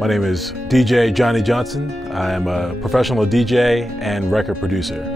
My name is DJ Johnnie Johnson. I am a professional DJ and record producer.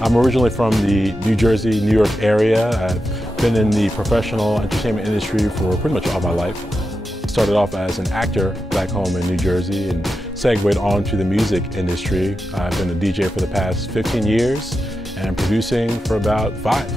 I'm originally from the New Jersey, New York area. I've been in the professional entertainment industry for pretty much all my life. Started off as an actor back home in New Jersey and segued on to the music industry. I've been a DJ for the past 15 years and producing for about five.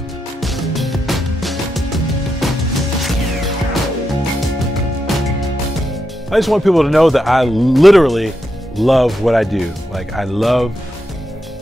I just want people to know that I literally love what I do. Like I love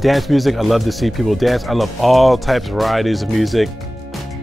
dance music. I love to see people dance. I love all types, varieties of music.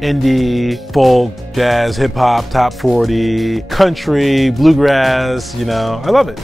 Indie, folk, jazz, hip hop, top 40, country, bluegrass, you know, I love it.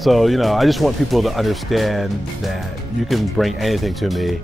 So, you know, I just want people to understand that you can bring anything to me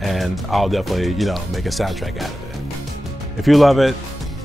and I'll definitely, you know, make a soundtrack out of it. If you love it,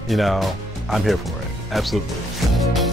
you know, I'm here for it. Absolutely.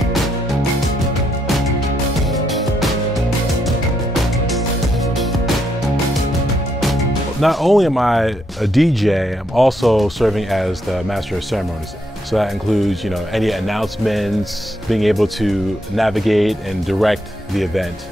Not only am I a DJ, I'm also serving as the master of ceremonies. So that includes, you know, any announcements, being able to navigate and direct the event,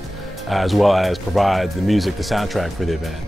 uh, as well as provide the music, the soundtrack for the event.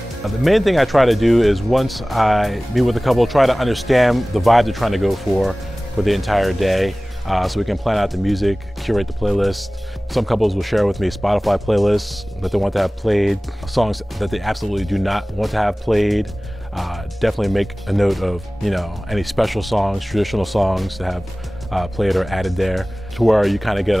Uh, the main thing I try to do is once I meet with a couple, try to understand the vibe they're trying to go for for the entire day uh, so we can plan out the music, curate the playlist. Some couples will share with me Spotify playlists that they want to have played, songs that they absolutely do not want to have played. Uh, definitely make a note of, you know, any special songs, traditional songs to have uh, played or added there to where you kind of get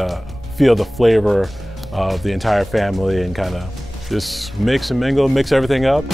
a feel the flavor of the entire family and kind of just mix and mingle, mix everything up.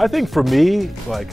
I think for me, like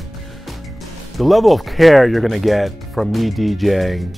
the level of care you're gonna get from me DJing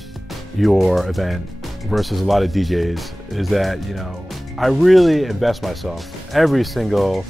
your event versus a lot of DJs is that, you know, I really invest myself. Every single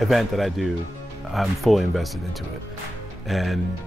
event that I do, I'm fully invested into it. And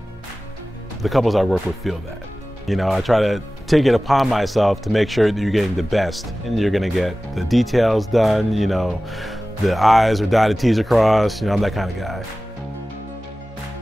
the couples I work with feel that. You know, I try to take it upon myself to make sure that you're getting the best and you're gonna get the details done, you know, the I's are dotted, T's are crossed. You know, I'm that kind of guy.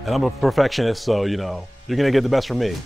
And I'm a perfectionist, so, you know, you're to get the best from me.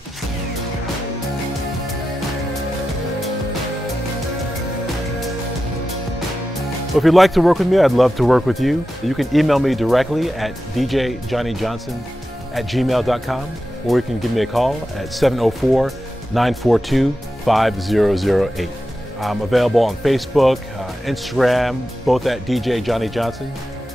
Well, if you'd like to work with me, I'd love to work with you. You can email me directly at djjohnnyjohnson at gmail.com or you can give me a call at 704 942 5008. I'm available on Facebook, uh, Instagram, both at DJ Johnnie Johnson.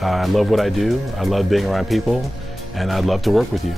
I love what I do. I love being around people, and I'd love to work with you.